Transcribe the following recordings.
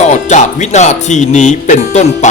ต่อจากวินาทีนี้เป็นต้นไป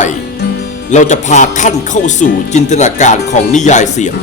เราจะพาท่านเข้าสู่จินตนาการของนิยายเสียง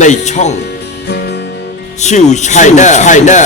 ในช่อง ชิวชัยนาชัยนา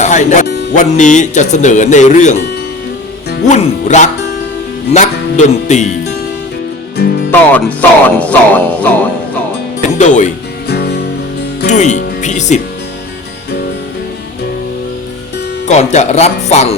วันนี้จะเสนอในเรื่อง วุ่นรัก นักดนตรี ตอนสอนสอนสอนเป็นโดยจุ้ยพิสิทธิ์ก่อนจะรับฟัง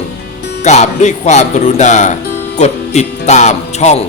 กราบด้วยความกรุณา กดติดตามช่อง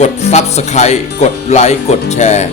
กดซับสไครต์กดไลค์ กดแชร์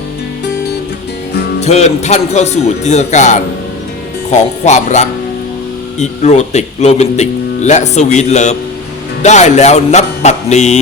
เชิญท่านเข้าสู่จินตนาการของความรัก อีโรติก โรแมนติก และสวีทเลิฟ ได้แล้วนับบัดนี้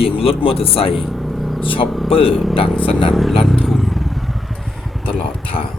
สียงรถมอเตอร์ไซค์ช็อปเปอร์ดังสนั่นลั่นทุ่งตลอดทาง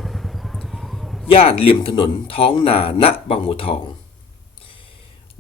ย่านริมถนนท้องนาณบางบัวทอง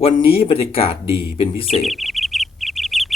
วันนี้บรรยากาศดีเป็นพิเศษ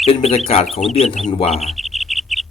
เป็นบรรยากาศของเดือนธันวา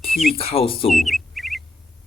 ที่เข้าสู่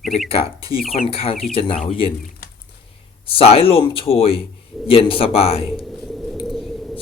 บรรยากาศที่ค่อนข้างที่จะหนาวเย็น สายลมโชย เย็นสบาย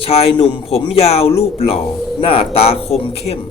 ชายหนุ่มผมยาวรูปหล่อ หน้าตาคมเข้ม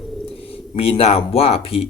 มีนามว่าพิ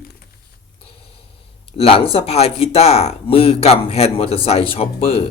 หลังสะพายกีตาร์มือกำแฮนด์มอเตอร์ไซค์ช็อปเปอร์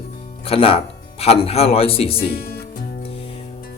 ขนาด 1,500ซีซี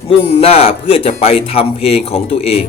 มุ่งหน้าเพื่อจะไปทำเพลงของตัวเอง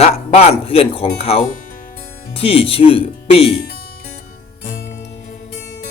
ณบ้านเพื่อนของเขา ที่ชื่อปี้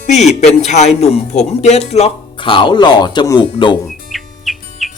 ปี้เป็นชายหนุ่มผมเดดล็อกขาวหล่อจมูกโด่ง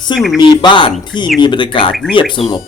ซึ่งมีบ้านที่มีบรรยากาศเงียบสงบ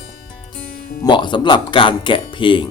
เหมาะสำหรับการแกะเพลง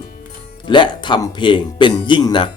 และทำเพลงเป็นยิ่งนัก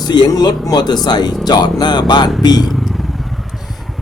เสียงรถมอเตอร์ไซค์จอดหน้าบ้านปี้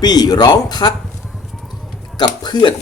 ปี้ร้องทักกับเพื่อน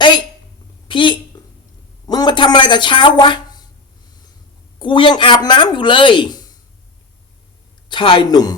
เอ้ยพี่ มึงมาทำอะไรแต่เช้าวะ กูยังอาบน้ำอยู่เลย ชายหนุ่ม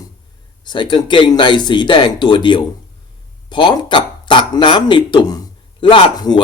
ใส่กางเกงในสีแดงตัวเดียว พร้อมกับ ตักน้ำในตุ่ม ลาดหัว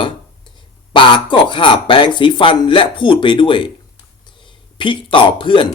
ปากก็คาแปรงสีฟันและพูดไปด้วย พิตอบเพื่อน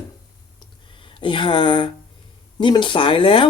ไอ้ฮานี่มันสายแล้ว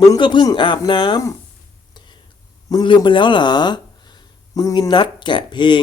มึงก็เพิ่งอาบน้ำมึงลืมไปแล้วเหรอ มึงมีนัดแกะเพลง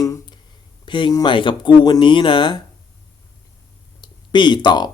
เพลงใหม่กับกูวันนี้นะ ปี้ตอบ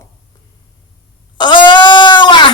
เออว่ะ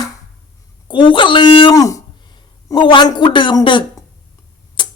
กูก็ลืม เมื่อวานกูดื่มดึก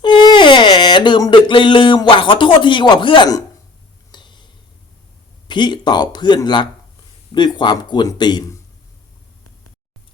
เอ๊ดื่มดึกเลยลืมว่ะขอโทษทีว่ะเพื่อน พี่ตอบเพื่อนรัก ด้วยความกวนตีน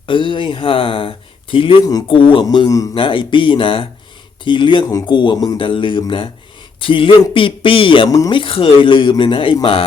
เอ้ยฮ่าที่เรื่องของกูอะมึงนะไอ้ปี้นะ ที่เรื่องของกูอะมึงดันลืมนะ ที่เรื่องปี้ปี้อะมึงไม่เคยลืมเลยนะ ไอ้หมา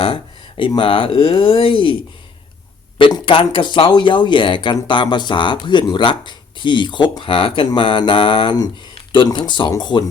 ไอ้หมาเอ้ยเป็นการกระเซ้าเย้าแย่กันตามภาษาเพื่อนรักที่คบหากันมานาน จนทั้งสองคน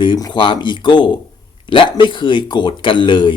ลืมความอีโก้ และไม่เคยโกรธกันเลย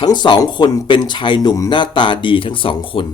ทั้งสองคนเป็นชายหนุ่มหน้าตาดีทั้งสองคน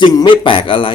จึงไม่แปลกอะไร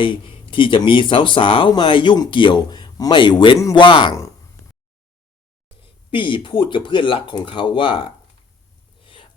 ที่จะมีสาวๆมายุ่งเกี่ยวไม่เว้นว่าง ปี้พูดกับเพื่อนรักของเขาว่า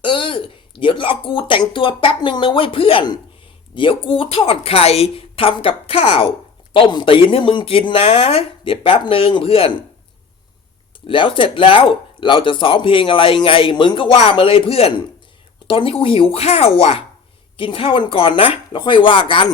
เออ เดี๋ยวรอกูแต่งตัวแป๊บหนึ่งนะเว้ยเพื่อน เดี๋ยวกูทอดไข่ทำกับข้าว ต้มตีนให้มึงกินนะ เดี๋ยวแป๊บหนึ่งเพื่อน แล้วเสร็จแล้วเราจะซ้อมเพลงอะไรไง มึงก็ว่ามาเลยเพื่อน ตอนนี้กูหิวข้าวว่ะ กินข้าวกันก่อนนะ แล้วค่อยว่ากัน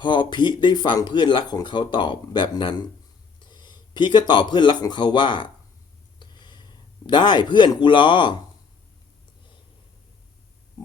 พอพิได้ฟังเพื่อนรักของเขาตอบแบบนั้น พี่ก็ตอบเพื่อนรักของเขาว่า ได้เพื่อนกูรอ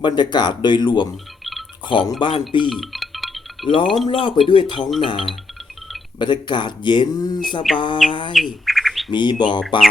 บรรยากาศโดยรวมของบ้านปี้ ล้อมรอบไปด้วยท้องนา บรรยากาศเย็นสบาย มีบ่อปลา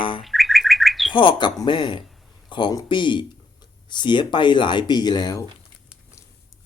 พ่อกับแม่ของปี้ เสียไปหลายปีแล้ว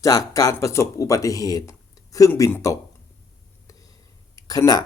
จากการประสบอุบัติเหตุเครื่องบินตก ขณะ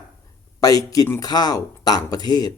ไปกินข้าวต่างประเทศ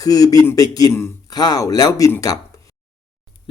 คือบินไปกินข้าวแล้วบินกลับ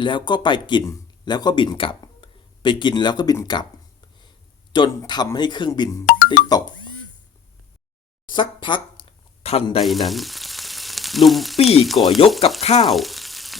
แล้วก็ไปกินแล้วก็บินกลับ ไปกินแล้วก็บินกลับ จนทำให้เครื่องบินได้ตก สักพักทันใดนั้น หนุ่มปี้ก็ยกกับข้าว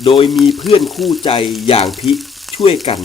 โดยมีเพื่อนคู่ใจอย่างพิช่วยกัน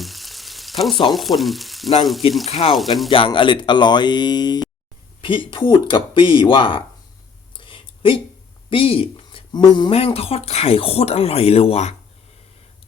ทั้งสองคนนั่งกินข้าวกันอย่างอร็ดอร่อย พิพูดกับปี้ว่าเฮ้ยปี้ มึงแม่งทอดไข่โคตรอร่อยเลยว่ะ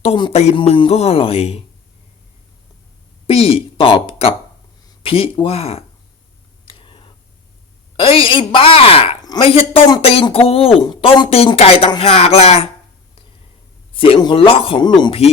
ต้มตีนมึงก็อร่อย ปี้ตอบกับ พิว่า เอ้ย ไอ้บ้า ไม่ใช่ต้มตีนกู ต้มตีนไก่ต่างหากล่ะ เสียงหัวเราะของหนุ่มพิ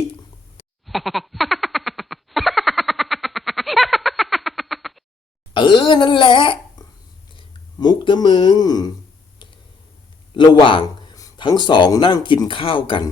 เออ นั่นแหละ มุกนะมึง ระหว่างทั้งสองนั่งกินข้าวกัน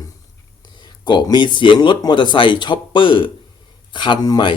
ก็มีเสียงรถมอเตอร์ไซค์ชอปเปอร์ คันใหม่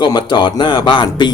ก็มาจอดหน้าบ้านปี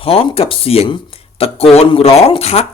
พร้อมกับเสียงตะโกนร้องทัก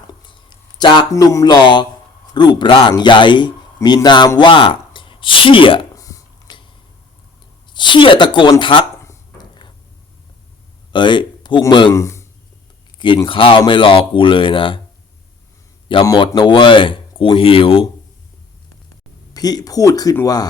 จากหนุ่มหล่อรูปร่างใหญ่มีนามว่า เชี่ย เชี่ยตะโกนทัก เอ้ย พวกมึง กินข้าวไม่รอกูเลยนะ อย่าหมดนะเว้ย กูหิว พี่พูดขึ้นว่า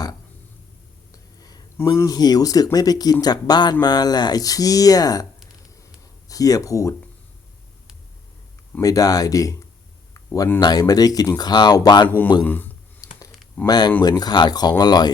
มึงหิวสึกไม่ไปกินจากบ้านมาแหละไอ้เชี่ยเชี่ยพูด ไม่ได้ดิ วันไหนไม่ได้กินข้าวบ้านพวกมึง แม่งเหมือนขาดของอร่อย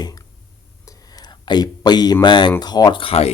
ไอ้ปีแม่งทอดไข่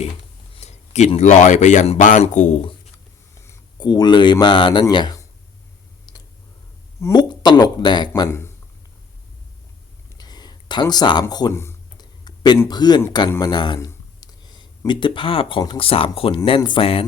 กลิ่นลอยไปยันบ้านกู กูเลยมานั่นไง มุกตลกแดกมัน ทั้งสามคนเป็นเพื่อนกันมานาน มิตรภาพของทั้งสามคนแน่นแฟ้น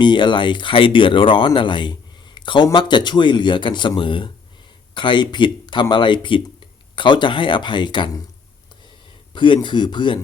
มีอะไรใครเดือดร้อนอะไร เขามักจะช่วยเหลือกันเสมอ ใครผิดทำอะไรผิด เขาจะให้อภัยกัน เพื่อนคือเพื่อน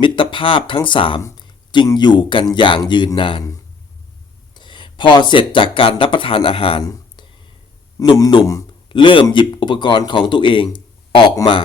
มิตรภาพทั้งสามจึงอยู่กันอย่างยืนนาน พอเสร็จจากการรับประทานอาหาร หนุ่มๆเริ่มหยิบอุปกรณ์ของตัวเอง ออกมา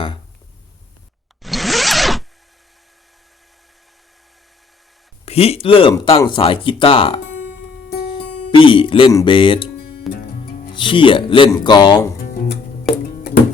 พิเริ่มตั้งสายกีตาร์ปี้เล่นเบส เชี่ยเล่นกอง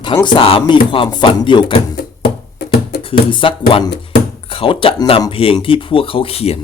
ทั้งสามมีความฝันเดียวกัน คือสักวันเขาจะนำเพลงที่พวกเขาเขียน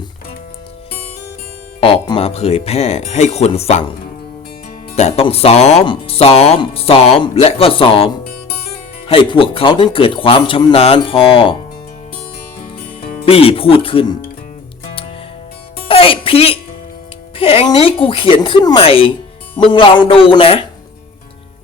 ออกมาเผยแพร่ให้คนฟัง แต่ต้องซ้อม ซ้อม ซ้อมและก็ซ้อม ให้พวกเขานั้นเกิดความชำนาญพอ ปี้พูดขึ้น เอ้ยพี่เพลงนี้กูเขียนขึ้นใหม่ มึงลองดูนะ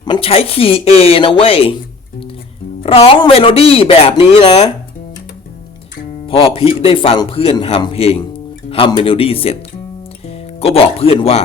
มันใช้คีย์ A นะเว้ย ร้องเมโลดี้แบบนี้นะพอพิได้ฟังเพื่อนฮัมเพลงฮัมเมโลดี้เสร็จ ก็บอกเพื่อนว่า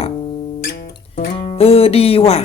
เออดีว่ะ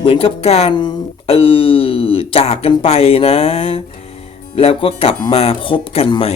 เหมือนกับการเออจากกันไปนะ แล้วก็กลับมาพบกันใหม่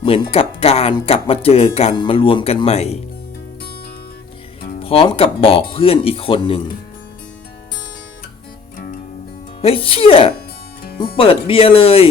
เหมือนกับการกลับมาเจอกันมารวมกันใหม่ พร้อมกับบอกเพื่อนอีกคนหนึ่งเฮ้ยเชี่ยมึงเปิดเบียร์เลย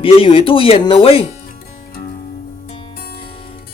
เบียร์อยู่ในตู้เย็นนะเว้ย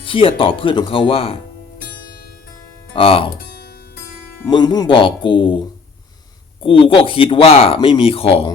เชี่ยตอบเพื่อนของเขาว่า อ้าว มึงเพิ่งบอกกู กูก็คิดว่าไม่มีของ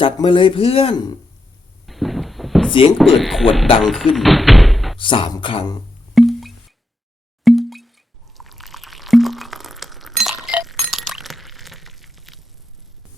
จัดมาเลยเพื่อน เสียงเปิดขวดดังขึ้นสามครั้ง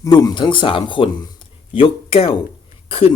หนุ่มทั้งสามคน ยกแก้วขึ้น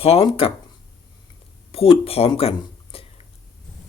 พร้อมกับ พูดพร้อมกัน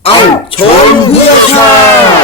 เอาชนเพื่อชาติ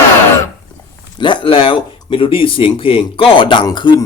และแล้วเมโลดี้เสียงเพลงก็ดังขึ้น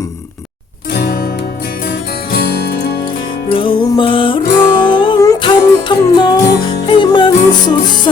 เรามาร้องทำทำนองให้มันสดใส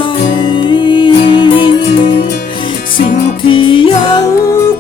สิ่งที่ยัง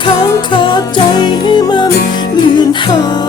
ค้างคาใจให้มันเลือนหาย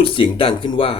พูดเสียงดังขึ้นว่า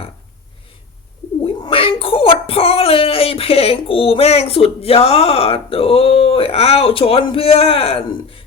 อุ้ยแม่งโคตรพอเลย เพลงกูแม่งสุดยอด โอ้ยอ้าวชนเพื่อน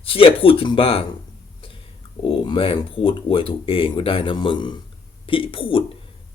เชียร์พูดขึ้นบ้าง โอ้แม่งพูดอวยตัวเองก็ได้นะมึง พี่พูด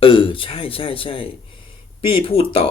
เออ ใช่ใช่ใช่ปี้พูดต่อ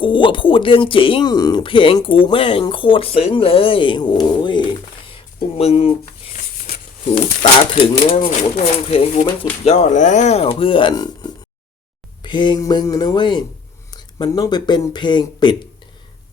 กูพูดเรื่องจริง เพลงกูแม่งโคตรซึ้งเลยโอ้ยพวกมึง หูตาถึงนะโหเพลงกูแม่งสุดยอดแล้วเพื่อน เพลงมึงนะเว้ย มันต้องไปเป็นเพลงปิด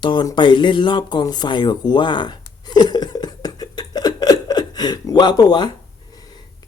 ตอนไปเล่นรอบกองไฟว่ะกูว่า ว่าปะวะ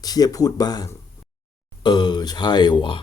เชียร์พูดบ้าง เออ ใช่วะ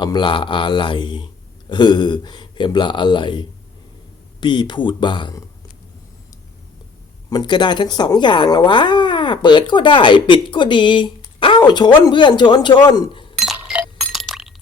อำลาอาไลยเออเอมลาอะไรปี้พูดบ้าง มันก็ได้ทั้งสองอย่างละวะ เปิดก็ได้ ปิดก็ดี อ้าวชนเพื่อนชนชน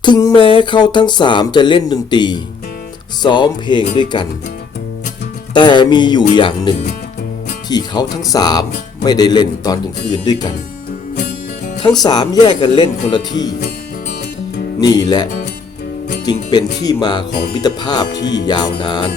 ถึงแม้เขาทั้งสามจะเล่นดนตรี ซ้อมเพลงด้วยกัน แต่มีอยู่อย่างหนึ่ง ที่เขาทั้งสามไม่ได้เล่นตอนกลางคืนด้วยกัน ทั้งสามแยกกันเล่นคนละที่ นี่แหละ จึงเป็นที่มาของมิตรภาพที่ยาวนาน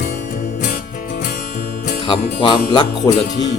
ำความรักคนละที่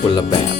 คนละแบบ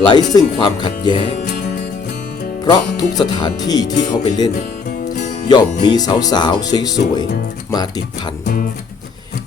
ไร้ซึ่งความขัดแย้ง เพราะทุกสถานที่ที่เขาไปเล่น ย่อมมีสาวๆสวยๆ มาติดพัน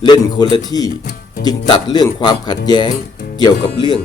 เล่นคนละที่จึงตัดเรื่องความขัดแย้งเกี่ยวกับเรื่อง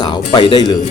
สาวๆ ไปได้เลย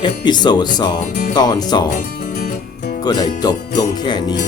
เอพิโซด 2 ตอน 2 ก็ได้จบลงแค่นี้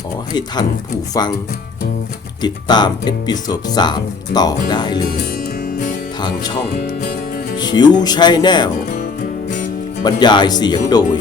ขอให้ท่านผู้ฟัง ติดตามเอพิโซด3 ต่อได้เลย ทางช่องชิวช n แนลบรรยายเสียงโดย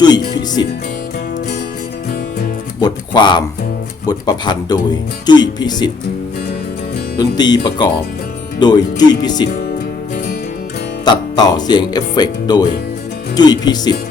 จุ้ยพิสิทธิ์ บทความบทประพันธ์โดยจุ้ยพิสิทธิ์ดนตรีประกอบโดยจุ้ยพิสิทธิ์ ตัดต่อเสียงเอฟเฟกต์โดยจุ้ยพิสิทธิ์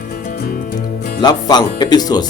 รับฟังเอพิโซด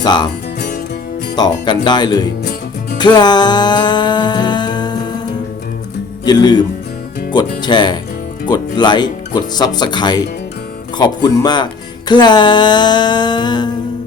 3 ต่อกันได้เลย ครับ อย่าลืม กดแชร์ กดไลค์ กด Subscribe ขอบคุณมาก ครับ